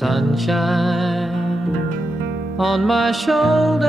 Sunshine on my shoulders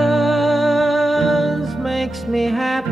makes me happy.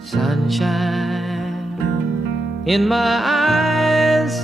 Sunshine in my eyes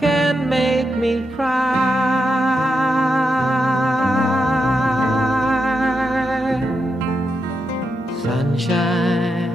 can make me cry. Sunshine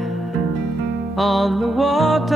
on the water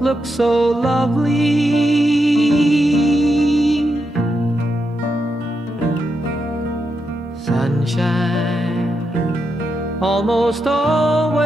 looks so lovely. Sunshine almost always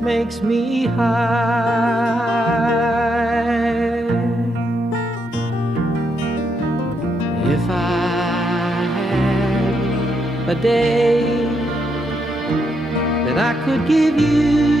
makes me high. If I had a day that I could give you.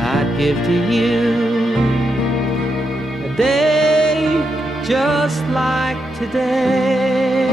I'd give to you a day just like today.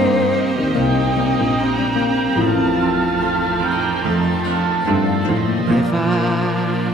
If I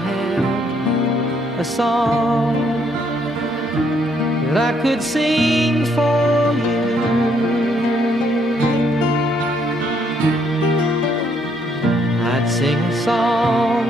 had a song that I could sing for song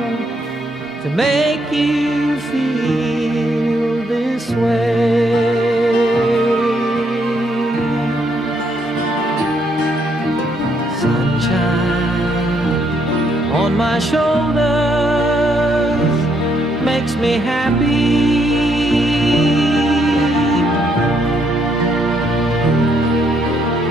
to make you feel this way. Sunshine on my shoulders makes me happy.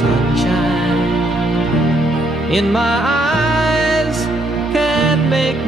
Sunshine in my eyes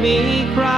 me cry.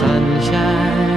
Sunshine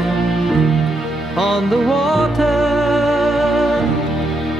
on the water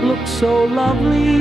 looks so lovely.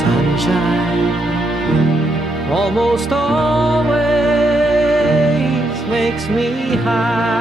Sunshine almost always makes me high.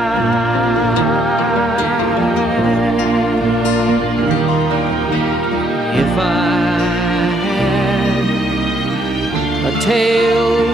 Tale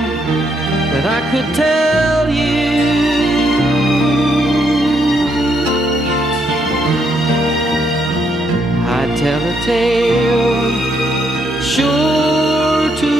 that I could tell you. I'd tell a tale sure to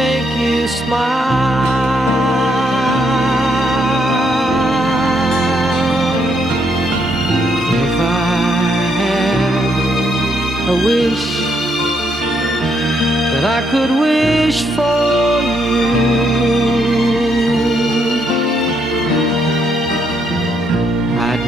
make you smile. If I had a wish that I could wish for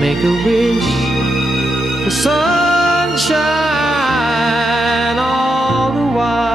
make a wish for sunshine all the while.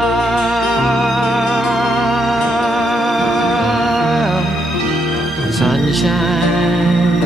Sunshine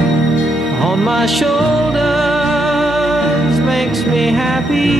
on my shoulders makes me happy.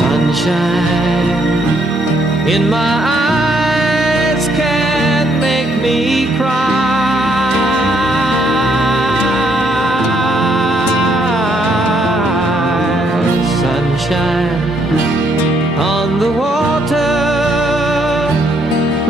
Sunshine in my eyes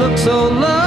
look so lovely.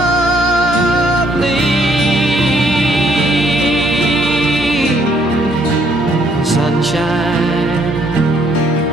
Sunshine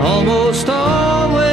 almost always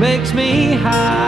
makes me high.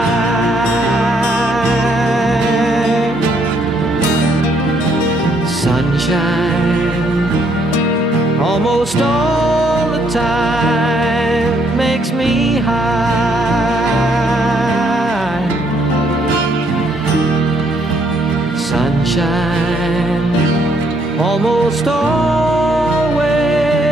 Sunshine almost all the time makes me high.